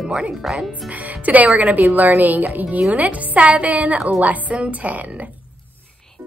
Good morning, friends. Today we're gonna be learning Unit 7, Lesson 10.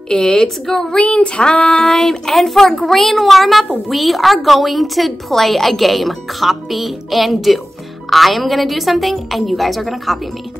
It's green time, and for green warm-up, we are going to play a game, copy and do. I am gonna do something, and you guys are gonna copy me.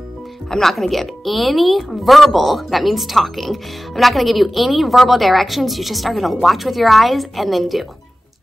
I'm not gonna give any verbal, that means talking. I'm not gonna give you any verbal directions. You just are gonna watch with your eyes and then do.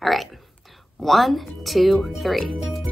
All right, one, two, three.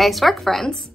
Nice work, friends.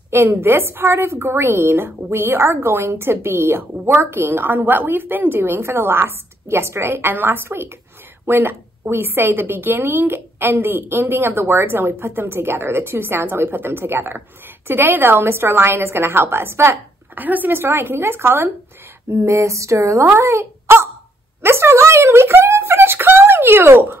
In this part of green, we are going to be working on what we've been doing for the last, yesterday and last week. When we say the beginning and the ending of the words and we put them together, the two sounds and we put them together. Today though, Mr. Lion is gonna help us, but I don't see Mr. Lion. Can you guys call him? Mr. Lion. Oh, Mr. Lion, we couldn't even finish calling you.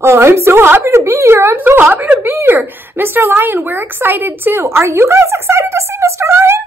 Oh, I'm so happy to be here. I'm so happy to be here. Mr. Lion, we're excited too. Are you guys excited to see Mr. Lion?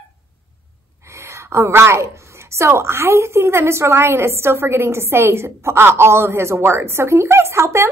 All right. So I think that Mr. Lion is still forgetting to say uh, all of his words. So can you guys help him?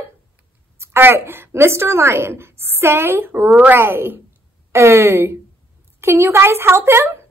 All right, Mr. Lion, say Ray. A. Can you guys help him?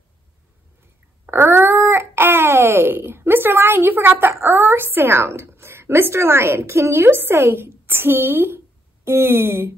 Er, A. Mr. Lion, you forgot the er sound. Mr. Lion, can you say T, E?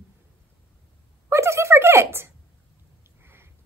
What did he forget?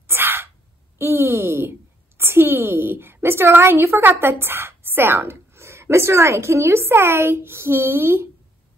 T, E, T. Mr. Lion, you forgot the T sound. Mr. Lion, can you say he,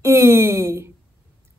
E?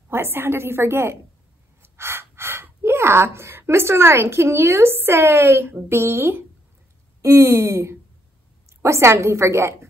What sound did he forget? yeah. Mr. Lion, can you say B, E? What sound did he forget?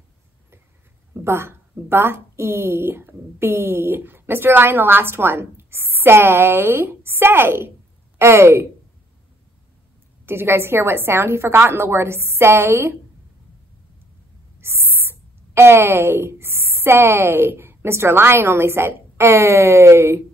B, B, E, B. Mr. Lion, the last one say, say, a. Did you guys hear what sound he forgot in the word say? S, a, say. Mr. Lion only said a.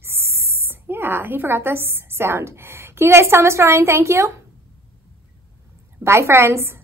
S. Yeah, he forgot this sound. Can you guys tell Mr. Lion thank you? Bye, friends.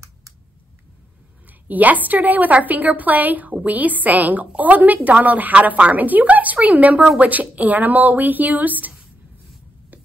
Yesterday with our finger play, we sang Old MacDonald Had a Farm. And do you guys remember which animal we used?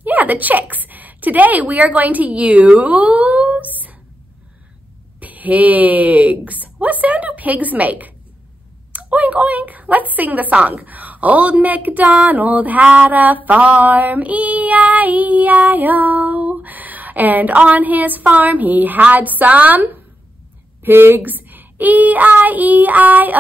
Yeah, the chicks. Today we are going to use pigs. What sound do pigs make? Oink, oink. Let's sing the song. Old MacDonald had a farm, E-I-E-I-O. And on his farm he had some pigs. E-I-E-I-O,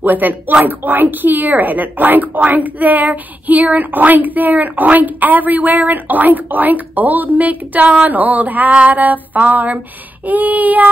with an oink oink here and an oink oink there, here an oink there, an oink everywhere, an oink oink. Old MacDonald had a farm, E-I-E-I-O.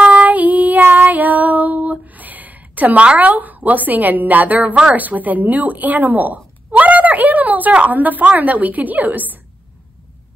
Tomorrow, we'll sing another verse with a new animal. What other animals are on the farm that we could use?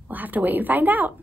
We'll have to wait and find out.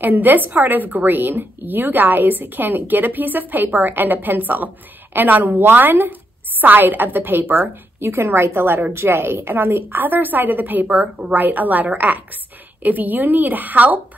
In this part of green, you guys can get a piece of paper and a pencil. And on one side of the paper, you can write the letter J. And on the other side of the paper, write a letter X. If you need help,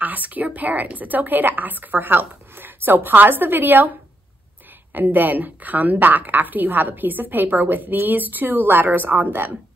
ask your parents. It's okay to ask for help. So pause the video and then come back after you have a piece of paper with these two letters on them.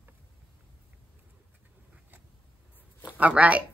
All right.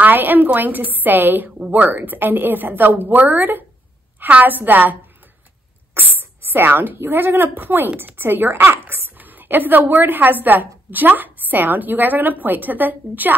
I am going to say words. And if the word has the x sound, you guys are going to point to your X. If the word has the j sound, you guys are going to point to the j.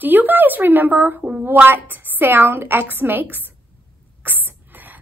Do you guys remember what sound X makes? X.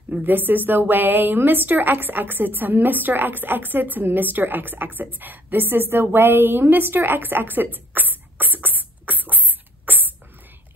This is the way Mr. X exits, Mr. X exits, Mr. X exits. This is the way Mr. X exits. X,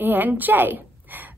and J.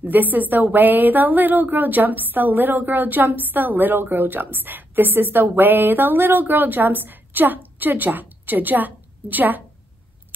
This is the way the little girl jumps, the little girl jumps, the little girl jumps. This is the way the little girl jumps, ja, ja, ja, ja, ja, ja.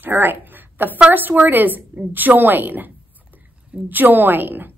All right, the first word is join, join.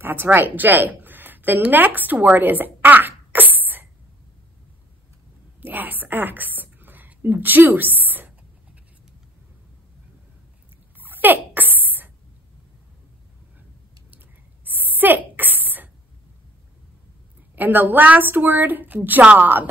That's right, J. The next word is axe, Yes, X. Juice. Fix. Six. And the last word, job.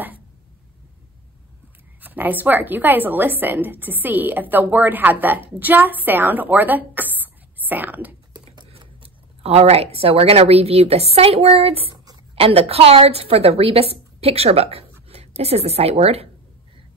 Nice work. You guys listened to see if the word had the j sound or the x sound. All right, so we're gonna review the sight words and the cards for the Rebus picture book. This is the sight word.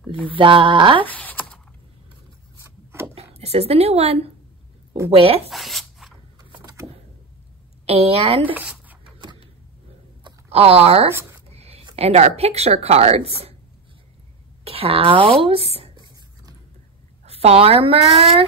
The, this is the new one, with, and, are, and our picture cards cows, farmer,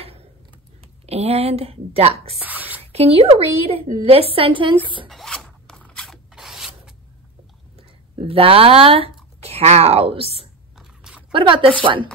and ducks. Can you read this sentence? The cows. What about this one?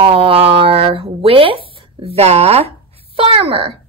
Are with the farmer.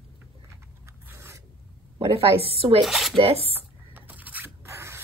What if I switch this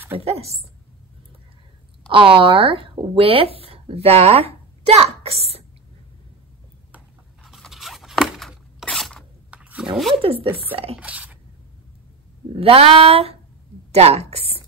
with this? Are with the ducks. Now, what does this say? The ducks.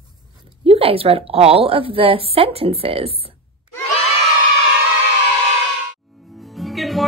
You guys read all of the sentences.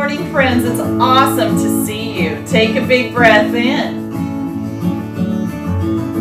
Morning, friends. It's awesome to see you. Take a big breath in.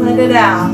Let it out.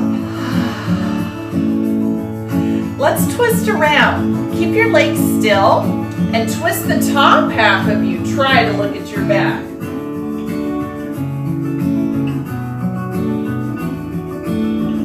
Let's twist around. Keep your legs still and twist the top half of you. Try to look at your back.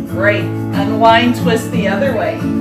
Great. Unwind, twist the other way.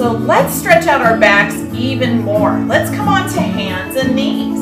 So let's stretch out our backs even more. Let's come on to hands and knees.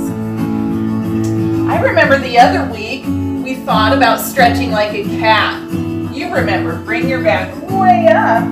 I remember the other week we thought about stretching like a cat. You remember, bring your back way up.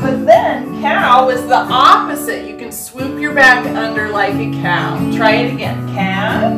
But then cow is the opposite. You can swoop your back under like a cow. Try it again. Cat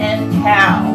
and cow.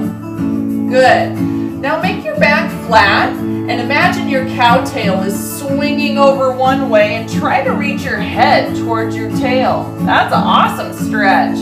Good. Now make your back flat and imagine your cow tail is swinging over one way and try to reach your head towards your tail. That's an awesome stretch.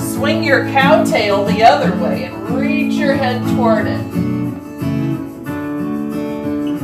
Swing your cow tail the other way and reach your head toward it.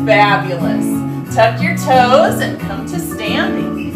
Fabulous. Tuck your toes and come to standing.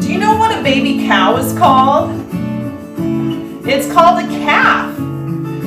Do you know what a baby cow is called? It's called a calf.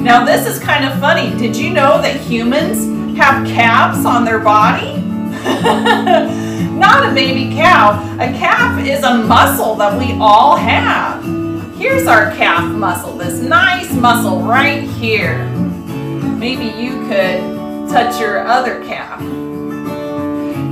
Now this is kind of funny. Did you know that humans have calves on their body? Not a baby cow. A calf is a muscle that we all have. Here's our calf muscle, this nice muscle right here. Maybe you could touch your other calf.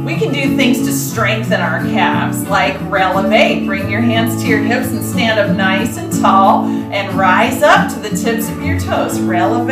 We can do things to strengthen our calves, like releve. Bring your hands to your hips and stand up nice and tall and rise up to the tips of your toes. Releve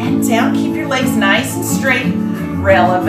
and down. Keep your legs nice and straight. Releve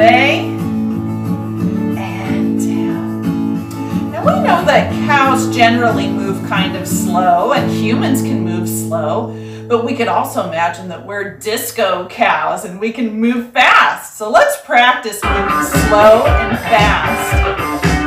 and down. Now we know that cows generally move kind of slow and humans can move slow. But we could also imagine that we're disco cows and we can move fast. So let's practice moving slow and fast.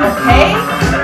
Okay?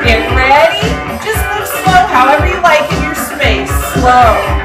Get ready. Just move slow however you like in your space. Slow.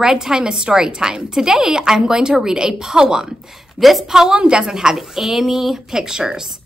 Red time is story time. Today I'm going to read a poem. This poem doesn't have any pictures.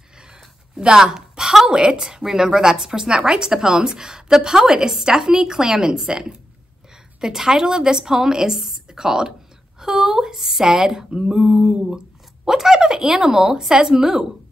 The poet, remember that's the person that writes the poems, the poet is Stephanie Calmenson. The title of this poem is called Who Said Moo? What type of animal says moo?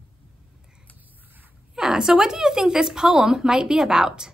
Yeah, so what do you think this poem might be about?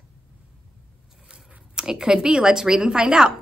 It could be. Let's read and find out.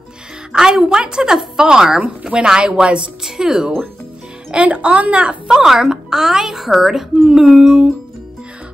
I went to the farm when I was two, and on that farm I heard moo.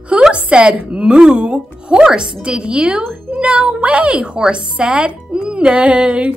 Who said moo? Horse, did you? No way, horse said. Nay.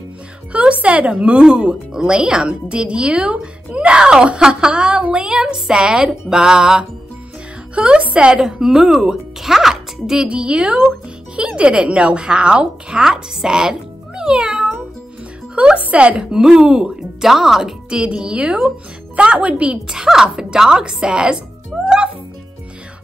Who said moo? Lamb, did you? No, haha, lamb said ba. Who said moo? Cat, did you? He didn't know how. Cat said meow. Who said moo? Dog, did you? That would be tough. Dog says.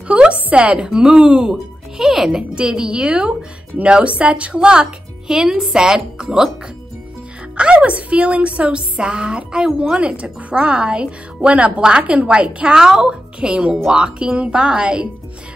Who said moo? Hen, did you? No such luck. Hen said cluck. I was feeling so sad, I wanted to cry when a black and white cow came walking by.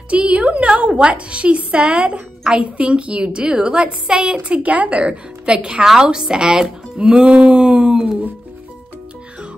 Do you know what she said? I think you do. Let's say it together. The cow said, moo.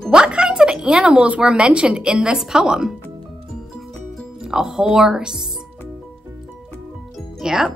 What kinds of animals were mentioned in this poem? A horse. Yep.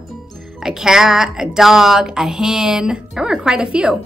A cat, a dog, a hen. There were quite a few.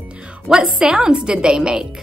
What sounds did they make?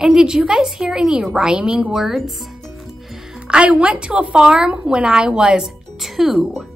And did you guys hear any rhyming words? I went to a farm when I was two.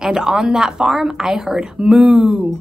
And on that farm, I heard moo,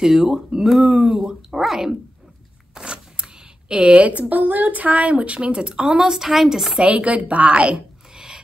to moo, rhyme. It's blue time, which means it's almost time to say goodbye.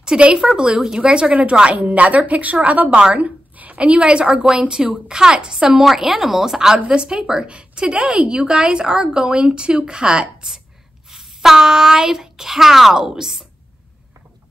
Today for blue, you guys are gonna draw another picture of a barn and you guys are going to cut some more animals out of this paper. Today, you guys are going to cut five cows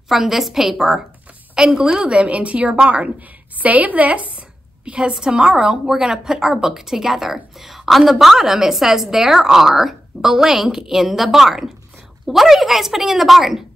from this paper and glue them into your barn. Save this because tomorrow we're gonna put our book together. On the bottom, it says there are blank in the barn. What are you guys putting in the barn?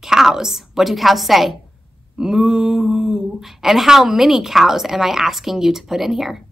Cows. What do cows say? Moo. And how many cows am I asking you to put in here?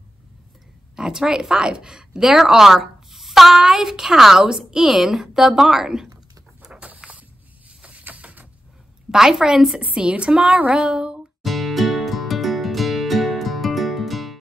That's right, five. There are five cows in the barn. Bye, friends. See you tomorrow.